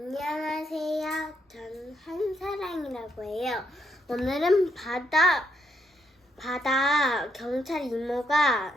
안녕하세요. 저는 한사랑이라고 해요. 오늘은 바다 바다 경찰 이모가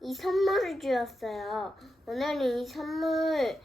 이 선물을 주었어요. 오늘은 이 선물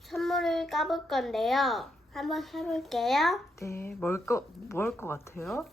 선물을 까볼 건데요. 한번 해볼게요. 네, 뭘 거, 뭘 것 같아요?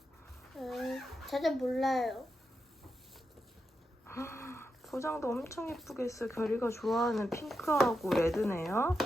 음, 저도 몰라요. 포장도 엄청 예쁘게 했어요. 결이가 좋아하는 핑크하고 레드네요.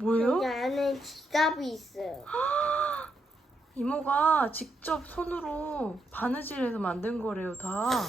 여기 뭐예요? 안에 지갑이 있어요. 이모가 직접 손으로 바느질해서 만든 거래요, 다.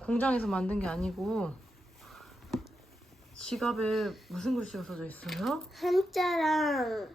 공장에서 만든 게 아니고. 지갑에 무슨 글씨가 써져 있어요? 한자랑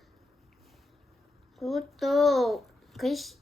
그것도 글씨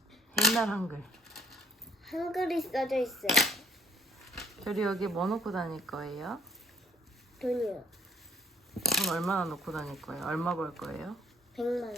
옛날 한글. 한글이 써져 있어요. 결이 여기 뭐 넣고 다닐 거예요? 돈이요. 돈 얼마나 넣고 다닐 거예요? 얼마 벌 거예요? 100만 원.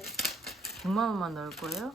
100만 원만 넣을 거예요?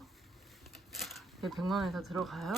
네, 100만 원이 다 들어가요?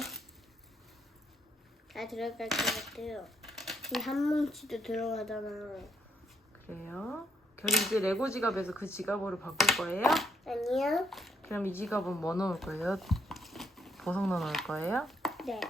다 들어갈 것 같아요. 이 한 뭉치도 들어가잖아요. 그래요? 결이 이제 레고 지갑에서 그 지갑으로 바꿀 거예요? 아니요? 그럼 이 지갑은 뭐 넣을 거예요? 보석 넣을 거예요? 네.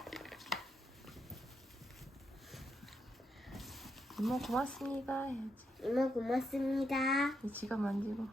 이모 고맙습니다 해야지. 이모 고맙습니다. 이 지갑 만지고.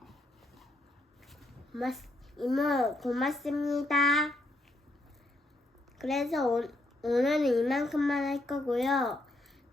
고맙, 이모 고맙습니다. 그래서 오, 오늘은 이만큼만 할 거고요.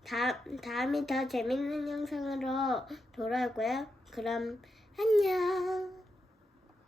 다, 다음이 더 재밌는 영상으로 돌아오고요. 그럼 안녕.